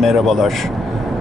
merhabalar.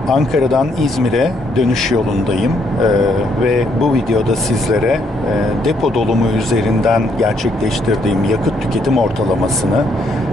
Ankara'dan İzmir'e dönüş yolundayım Ee, ve bu videoda sizlere e, depo dolumu üzerinden gerçekleştirdiğim yakıt tüketim ortalamasını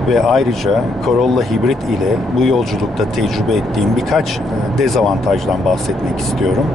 ve ayrıca Corolla hibrit ile bu yolculukta tecrübe ettiğim birkaç e, dezavantajdan bahsetmek istiyorum.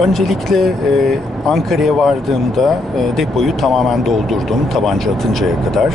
Öncelikle e, Ankara'ya vardığımda e, depoyu tamamen doldurdum tabanca atıncaya kadar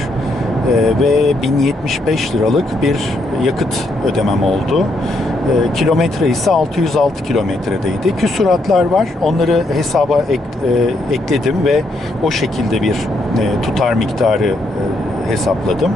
E, ve 1075 liralık bir yakıt ödemem oldu. E, kilometre ise 606 kilometredeydi. Küsuratlar var. Onları hesaba ek- e, ekledim ve o şekilde bir e, tutar miktarı e, hesapladım.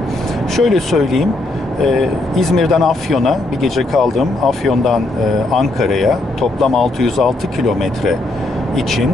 Şöyle söyleyeyim. Ee, İzmir'den Afyon'a bir gece kaldım. Afyon'dan e, Ankara'ya toplam 606 kilometre için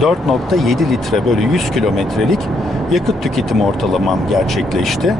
e, 4.7 litre bölü 100 kilometrelik yakıt tüketim ortalamam gerçekleşti.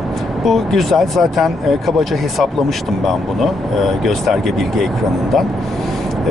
Bu güzel. Zaten e, kabaca hesaplamıştım ben bunu e, gösterge bilgi ekranından.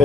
E,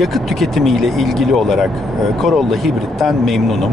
yakıt tüketimiyle ilgili olarak e, Corolla Hibrit'ten memnunum.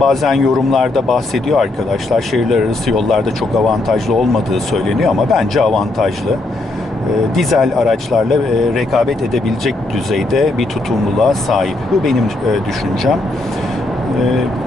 Bazen yorumlarda bahsediyor arkadaşlar şehirler arası yollarda çok avantajlı olmadığı söyleniyor ama bence avantajlı. Ee, dizel araçlarla e, rekabet edebilecek düzeyde bir tutumluluğa sahip. Bu benim e, düşüncem.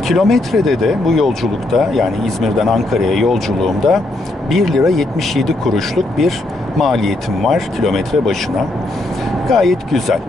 Kilometrede de bu yolculukta yani İzmir'den Ankara'ya yolculuğumda 1 lira 77 kuruşluk bir maliyetim var kilometre başına. Gayet güzel.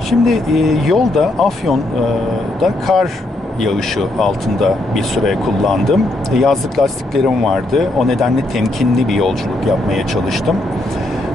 Şimdi e, yolda Afyon'da kar yağışı altında bir süre kullandım. E, Yazlık lastiklerim vardı. O nedenle temkinli bir yolculuk yapmaya çalıştım.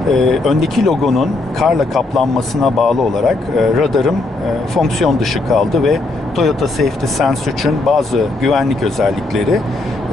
E, öndeki logonun karla kaplanmasına bağlı olarak e, radarım e, fonksiyon dışı kaldı ve Toyota Safety Sense 3'ün bazı güvenlik özellikleri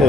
e,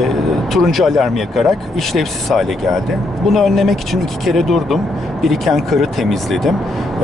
turuncu alarm yakarak işlevsiz hale geldi. Bunu önlemek için iki kere durdum. Biriken karı temizledim.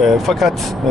E, fakat e,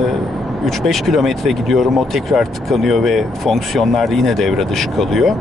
3-5 kilometre gidiyorum o tekrar tıkanıyor ve fonksiyonlar yine devre dışı kalıyor.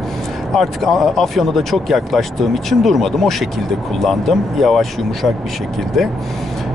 Artık Afyon'a da çok yaklaştığım için durmadım. O şekilde kullandım. Yavaş yumuşak bir şekilde.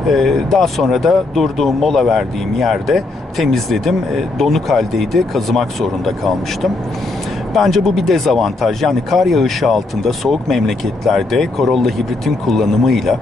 Ee, Daha sonra da durduğum mola verdiğim yerde temizledim. Ee, Donuk haldeydi. Kazımak zorunda kalmıştım. Bence bu bir dezavantaj. Yani kar yağışı altında soğuk memleketlerde Corolla hibritin kullanımıyla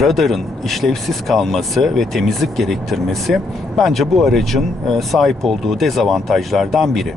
radarın işlevsiz kalması ve temizlik gerektirmesi bence bu aracın e, sahip olduğu dezavantajlardan biri.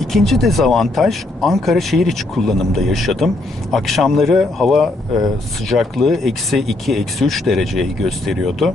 İkinci dezavantaj Ankara şehir içi kullanımda yaşadım. Akşamları hava e, sıcaklığı eksi 2, eksi 3 dereceyi gösteriyordu.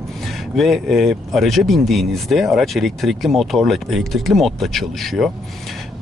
Ve e, araca bindiğinizde araç elektrikli motorla, elektrikli modda çalışıyor.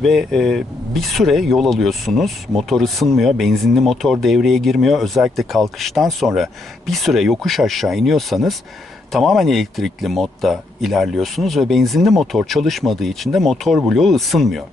Ve e, bir süre yol alıyorsunuz. Motor ısınmıyor. Benzinli motor devreye girmiyor. Özellikle kalkıştan sonra bir süre yokuş aşağı iniyorsanız tamamen elektrikli modda ilerliyorsunuz ve benzinli motor çalışmadığı için de motor bloğu ısınmıyor.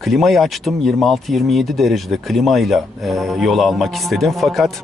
Klimayı açtım 26-27 derecede klimayla e, yol almak istedim fakat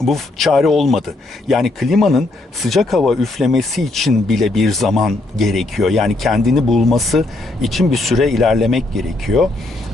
bu çare olmadı. Yani klimanın sıcak hava üflemesi için bile bir zaman gerekiyor. Yani kendini bulması için bir süre ilerlemek gerekiyor.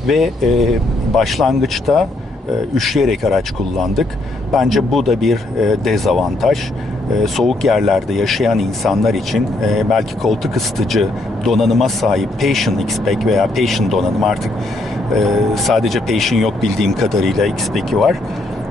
Ve e, başlangıçta e, üşüyerek araç kullandık. Bence bu da bir e, dezavantaj. E, soğuk yerlerde yaşayan insanlar için e, belki koltuk ısıtıcı donanıma sahip Passion X-Pack veya Passion donanım artık e, sadece Passion yok bildiğim kadarıyla X-Pack'i var.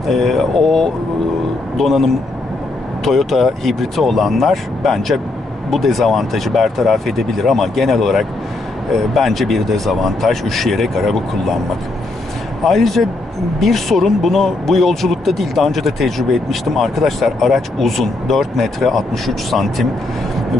E, o donanım Toyota hibriti olanlar bence bu dezavantajı bertaraf edebilir ama genel olarak e, bence bir dezavantaj üşüyerek araba kullanmak. Ayrıca bir sorun bunu bu yolculukta değil daha önce de tecrübe etmiştim. Arkadaşlar araç uzun 4 metre 63 santim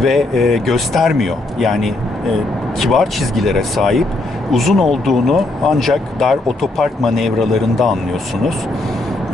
ve e, göstermiyor. Yani e, kibar çizgilere sahip uzun olduğunu ancak dar otopark manevralarında anlıyorsunuz.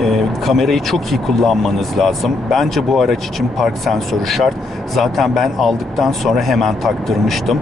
E, kamerayı çok iyi kullanmanız lazım. Bence bu araç için park sensörü şart. Zaten ben aldıktan sonra hemen taktırmıştım.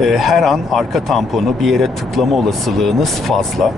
E, her an arka tamponu bir yere tıklama olasılığınız fazla.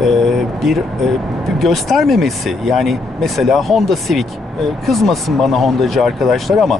E, bir, e, bir göstermemesi yani mesela Honda Civic e, kızmasın bana Hondacı arkadaşlar ama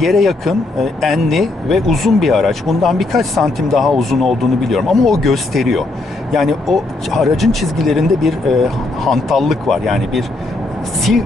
yere yakın, e, enli ve uzun bir araç. Bundan birkaç santim daha uzun olduğunu biliyorum ama o gösteriyor. Yani o aracın çizgilerinde bir e, hantallık var. Yani bir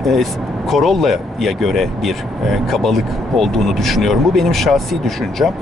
e, Corolla'ya göre bir e, kabalık olduğunu düşünüyorum. Bu benim şahsi düşüncem.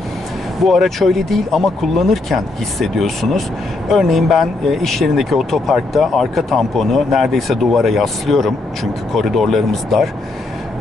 Bu araç öyle değil ama kullanırken hissediyorsunuz. Örneğin ben e, iş yerindeki otoparkta arka tamponu neredeyse duvara yaslıyorum. Çünkü koridorlarımız dar.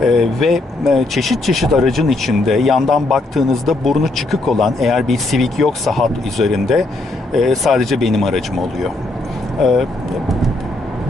E, ve e, çeşit çeşit aracın içinde yandan baktığınızda burnu çıkık olan eğer bir Civic yoksa hat üzerinde e, sadece benim aracım oluyor. E,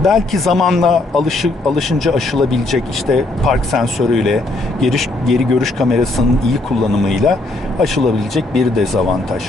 belki zamanla alışı, alışınca aşılabilecek işte park sensörüyle, geri, geri görüş kamerasının iyi kullanımıyla aşılabilecek bir dezavantaj.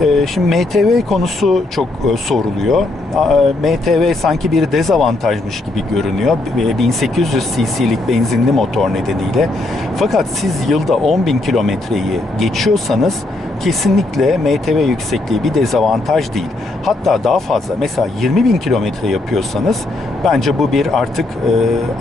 Ee, Şimdi MTV konusu çok e, soruluyor. A- MTV sanki bir dezavantajmış gibi görünüyor. B- 1800 cc'lik benzinli motor nedeniyle. Fakat siz yılda 10.000 kilometreyi geçiyorsanız kesinlikle MTV yüksekliği bir dezavantaj değil. Hatta daha fazla mesela 20 bin kilometre yapıyorsanız bence bu bir artık e,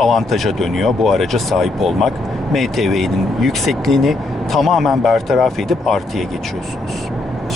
avantaja dönüyor bu araca sahip olmak. MTV'nin yüksekliğini tamamen bertaraf edip artıya geçiyorsunuz.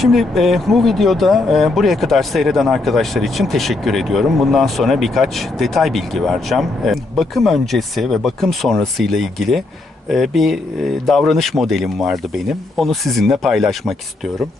Şimdi e, bu videoda e, buraya kadar seyreden arkadaşlar için teşekkür ediyorum. Bundan sonra birkaç detay bilgi vereceğim. E, bakım öncesi ve bakım sonrası ile ilgili e, bir e, davranış modelim vardı benim. Onu sizinle paylaşmak istiyorum.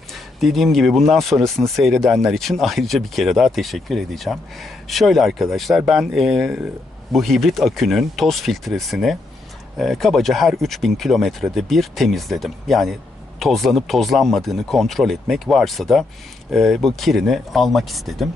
Dediğim gibi bundan sonrasını seyredenler için ayrıca bir kere daha teşekkür edeceğim. Şöyle arkadaşlar ben e, bu hibrit akünün toz filtresini e, kabaca her 3000 kilometrede bir temizledim. Yani tozlanıp tozlanmadığını kontrol etmek varsa da e, bu kirini almak istedim.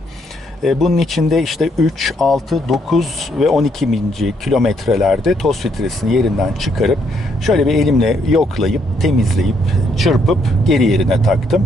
E, bunun içinde işte 3, 6, 9 ve 12 binci kilometrelerde toz filtresini yerinden çıkarıp şöyle bir elimle yoklayıp, temizleyip, çırpıp geri yerine taktım.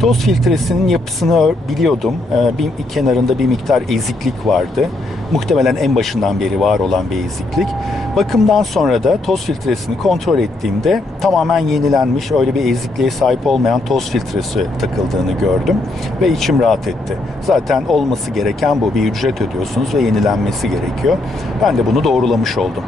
Toz filtresinin yapısını biliyordum. E, bir kenarında bir miktar eziklik vardı. Muhtemelen en başından beri var olan bir eziklik. Bakımdan sonra da toz filtresini kontrol ettiğimde tamamen yenilenmiş, öyle bir ezikliğe sahip olmayan toz filtresi takıldığını gördüm ve içim rahat etti. Zaten olması gereken bu. Bir ücret ödüyorsunuz ve yenilenmesi gerekiyor. Ben de bunu doğrulamış oldum.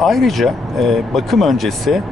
Ayrıca e, bakım öncesi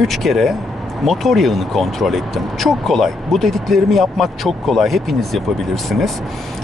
3 kere motor yağını kontrol ettim. Çok kolay. Bu dediklerimi yapmak çok kolay. Hepiniz yapabilirsiniz.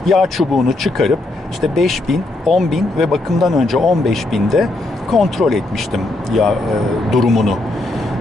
Yağ çubuğunu çıkarıp işte 5000, 10000 ve bakımdan önce 15000'de kontrol etmiştim yağ e, durumunu.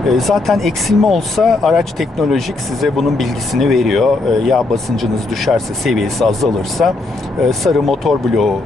E, Zaten eksilme olsa araç teknolojik size bunun bilgisini veriyor. E, Yağ basıncınız düşerse, seviyesi azalırsa e, sarı motor bloğu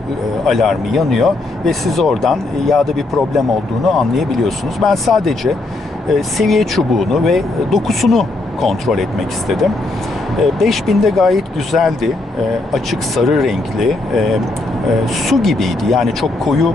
e, alarmı yanıyor ve siz oradan e, yağda bir problem olduğunu anlayabiliyorsunuz. Ben sadece seviye çubuğunu ve dokusunu kontrol etmek istedim. E, 5000'de gayet güzeldi. E, Açık sarı renkli, e, e, su gibiydi. Yani çok koyu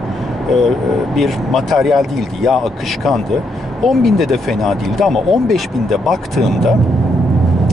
e, e, bir materyal değildi. Yağ akışkandı. 10.000'de de fena değildi ama 15.000'de baktığımda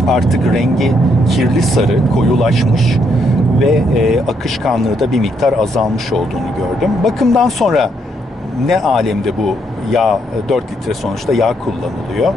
artık rengi kirli sarı, koyulaşmış ve e, akışkanlığı da bir miktar azalmış olduğunu gördüm. Bakımdan sonra ne alemde bu yağ, e, 4 litre sonuçta yağ kullanılıyor.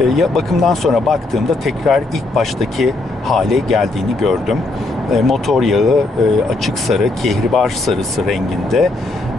E, ya bakımdan sonra baktığımda tekrar ilk baştaki hale geldiğini gördüm. E, motor yağı e, açık sarı, kehribar sarısı renginde.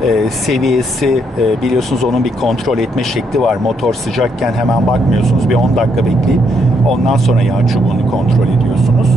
E, seviyesi e, biliyorsunuz onun bir kontrol etme şekli var. Motor sıcakken hemen bakmıyorsunuz. Bir 10 dakika bekleyip ondan sonra yağ çubuğunu kontrol ediyorsunuz.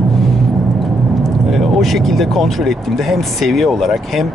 E, o şekilde kontrol ettiğimde hem seviye olarak hem e,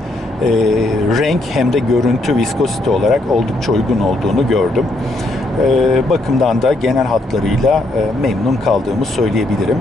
renk hem de görüntü viskozite olarak oldukça uygun olduğunu gördüm. E, bakımdan da genel hatlarıyla e, memnun kaldığımı söyleyebilirim.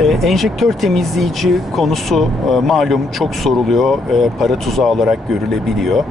E, enjektör temizleyici konusu e, malum çok soruluyor, e, para tuzağı olarak görülebiliyor.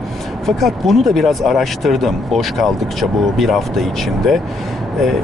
Fakat bunu da biraz araştırdım boş kaldıkça bu bir hafta içinde.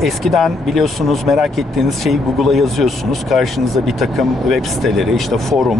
Eskiden biliyorsunuz merak ettiğiniz şeyi Google'a yazıyorsunuz. Karşınıza bir takım web siteleri, işte forum,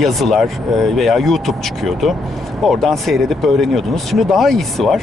yazılar veya YouTube çıkıyordu. Oradan seyredip öğreniyordunuz. Şimdi daha iyisi var.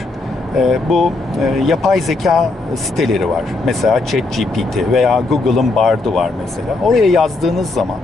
E, bu e, yapay zeka siteleri var. Mesela ChatGPT veya Google'ın Bard'ı var mesela. Oraya yazdığınız zaman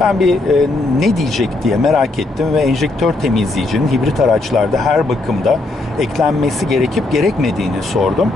ben bir e, ne diyecek diye merak ettim ve enjektör temizleyicinin hibrit araçlarda her bakımda eklenmesi gerekip gerekmediğini sordum.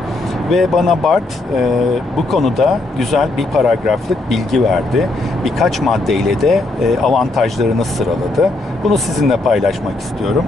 Ve bana Bart e, bu konuda güzel bir paragraflık bilgi verdi. Birkaç maddeyle de e, avantajlarını sıraladı. Bunu sizinle paylaşmak istiyorum.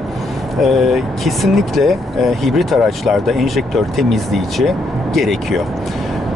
E, kesinlikle e, hibrit araçlarda enjektör temizleyici gerekiyor.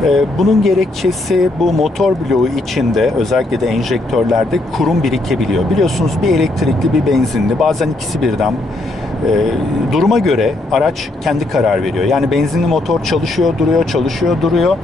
Ee, Bunun gerekçesi bu motor bloğu içinde özellikle de enjektörlerde kurum birikebiliyor. Biliyorsunuz bir elektrikli bir benzinli bazen ikisi birden e, duruma göre araç kendi karar veriyor. Yani benzinli motor çalışıyor duruyor çalışıyor duruyor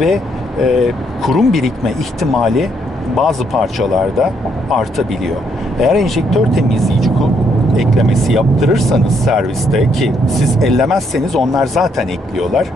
ve e, kurum birikme ihtimali bazı parçalarda artabiliyor. Eğer enjektör temizleyici eklemesi yaptırırsanız serviste ki siz ellemezseniz onlar zaten ekliyorlar.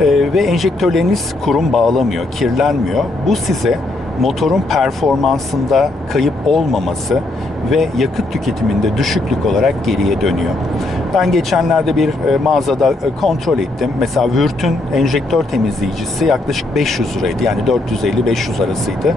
Ee, ve enjektörleriniz kurum bağlamıyor, kirlenmiyor. Bu size motorun performansında kayıp olmaması ve yakıt tüketiminde düşüklük olarak geriye dönüyor. Ben geçenlerde bir e, mağazada e, kontrol ettim. Mesela Vürt'ün enjektör temizleyicisi yaklaşık 500 liraydı. Yani 450-500 arasıydı.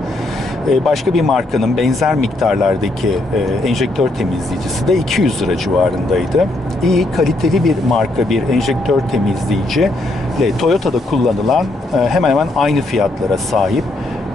E, Başka bir markanın benzer miktarlardaki enjektör temizleyicisi de 200 lira civarındaydı. İyi, kaliteli bir marka bir enjektör temizleyici ile Toyota'da kullanılan hemen hemen aynı fiyatlara sahip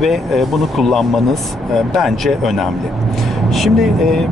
ve e, bunu kullanmanız e, bence önemli. Şimdi e,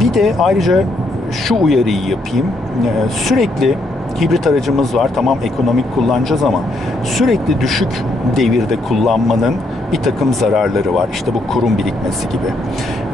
bir de ayrıca şu uyarıyı yapayım. Sürekli hibrit aracımız var. Tamam ekonomik kullanacağız ama sürekli düşük devirde kullanmanın bir takım zararları var. İşte bu kurum birikmesi gibi.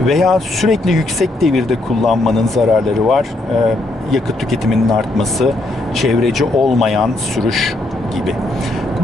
Veya sürekli yüksek devirde kullanmanın zararları var. Ee, Yakıt tüketiminin artması, çevreci olmayan sürüş gibi.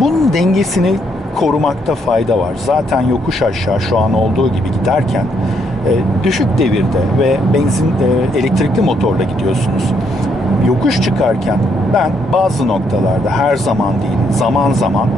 Bunun dengesini korumakta fayda var. Zaten yokuş aşağı şu an olduğu gibi giderken e, düşük devirde ve benzin e, elektrikli motorla gidiyorsunuz. Yokuş çıkarken ben bazı noktalarda her zaman değil zaman zaman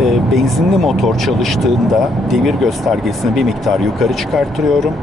e, benzinli motor çalıştığında devir göstergesini bir miktar yukarı çıkartırıyorum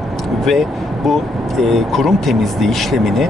ve bu e, kurum temizliği işlemini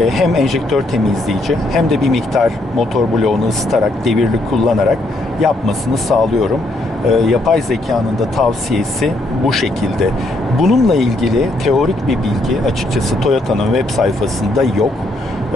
e, hem enjektör temizleyici hem de bir miktar motor bloğunu ısıtarak devirli kullanarak yapmasını sağlıyorum. E, yapay zekanın da tavsiyesi bu şekilde. Bununla ilgili teorik bir bilgi açıkçası Toyota'nın web sayfasında yok.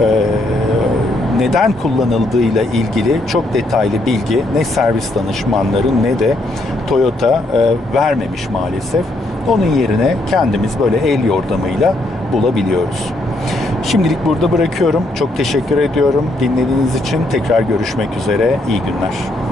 E, neden kullanıldığıyla ilgili çok detaylı bilgi ne servis danışmanları ne de Toyota e, vermemiş maalesef. Onun yerine kendimiz böyle el yordamıyla bulabiliyoruz. Şimdilik burada bırakıyorum. Çok teşekkür ediyorum. Dinlediğiniz için tekrar görüşmek üzere. İyi günler.